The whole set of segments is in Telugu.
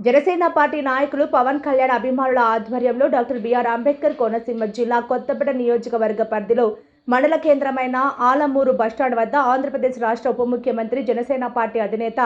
జనసేన పార్టీ నాయకులు పవన్ కళ్యాణ్ అభిమానుల ఆధ్వర్యంలో డాక్టర్ బిఆర్ అంబేద్కర్ కోనసీమ జిల్లా కొత్తపేట నియోజకవర్గ పరిధిలో మండల కేంద్రమైన ఆలమూరు బస్టాండ్ వద్ద ఆంధ్రప్రదేశ్ రాష్ట్ర ఉప ముఖ్యమంత్రి జనసేన పార్టీ అధినేత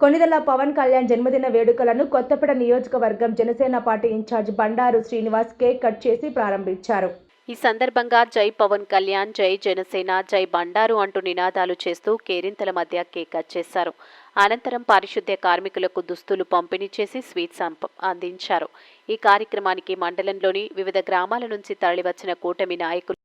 కొనిదెల పవన్ కళ్యాణ్ జన్మదిన వేడుకలను కొత్తపేట నియోజకవర్గం Janasena party in-charge Bandaru Srinivas cake cut చేసి ప్రారంభించారు. ఈ సందర్భంగా జై పవన్ కళ్యాణ్ జై జనసేన జై బండారు అంటూ నినాదాలు చేస్తూ కేరింతల మధ్య కేక్ కట్ చేశారు. అనంతరం పారిశుద్ధ్య కార్మికులకు దుస్తులు పంపిణీ చేసి స్వీట్స్ అందించారు. ఈ కార్యక్రమానికి మండలంలోని వివిధ గ్రామాల నుంచి తరలివచ్చిన కూటమి నాయకులు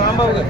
రాంబాబు గారు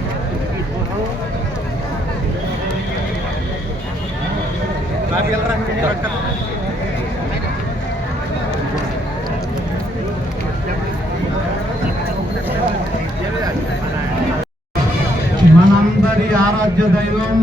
మనందరి ఆరాధ్య దైవం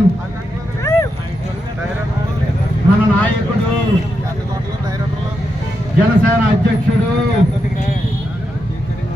మన నాయకుడు జనసేన అధ్యక్షుడు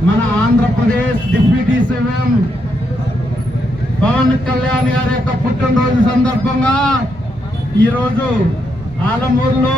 మన ఆంధ్రప్రదేశ్ డిప్యూటీ సీఎం పవన్ కళ్యాణ్ గారి యొక్క పుట్టినరోజు సందర్భంగా ఈరోజు ఆలమూరులో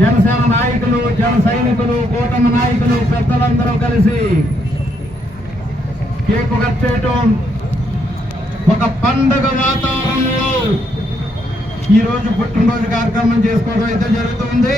జనసేన నాయకులు జన సైనికులు కూటమి నాయకులు పెద్దలందరూ కలిసి కేకు కట్ చేయటం ఒక పండగ వాతావరణంలో ఈ రోజు పుట్టినరోజు కార్యక్రమం చేసుకోవడం అయితే జరుగుతుంది.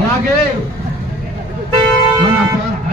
అలాగే మన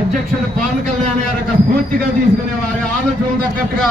అధ్యక్షుడు పవన్ కళ్యాణ్ గారు ఒక స్ఫూర్తిగా తీసుకునే వారి ఆలోచన తగ్గట్టుగా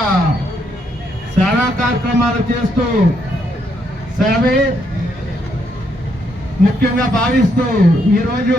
సేవా కార్యక్రమాలు చేస్తూ సేవే ముఖ్యంగా భావిస్తూ ఈరోజు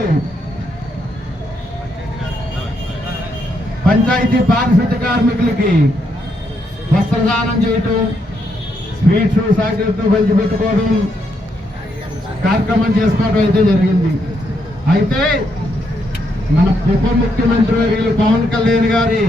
పంచాయతీ పారిశుద్ధ కార్మికులకి వస్త్రదానం చేయటం స్వీట్స్ సాకెట్లు పంచిపెట్టుకోవడం కార్యక్రమం చేసుకోవడం అయితే జరిగింది. అయితే మన ఉప ముఖ్యమంత్రి వర్యులు పవన్ కళ్యాణ్ గారి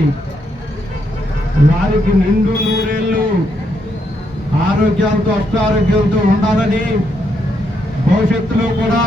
వారికి నిండు నూరేళ్ళు ఆరోగ్యాలతో అష్టారోగ్యాలతో ఉండాలని భవిష్యత్తులో కూడా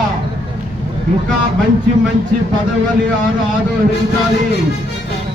ఇంకా మంచి మంచి పదవులు ఆరు ఆదరించాలి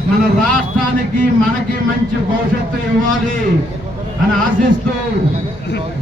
మన రాష్ట్రానికి మనకి మంచి భవిష్యత్తు ఇవ్వాలి అని ఆశిస్తూ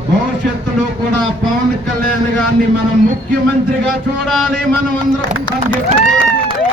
భవిష్యత్తులో కూడా పవన్ కళ్యాణ్ గారిని మనం ముఖ్యమంత్రిగా చూడాలి మనం అందరం అని చెప్పి కోరుకుంటూ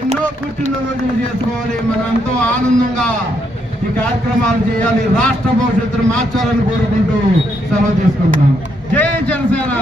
ఎన్నో పుట్టినరోజులు చేసుకోవాలి. మనం ఎంతో ఆనందంగా ఈ కార్యక్రమాలు చేయాలి రాష్ట్ర భవిష్యత్తును మార్చాలని కోరుకుంటూ సెలవు తీసుకుంటున్నాం. జై జనసేన!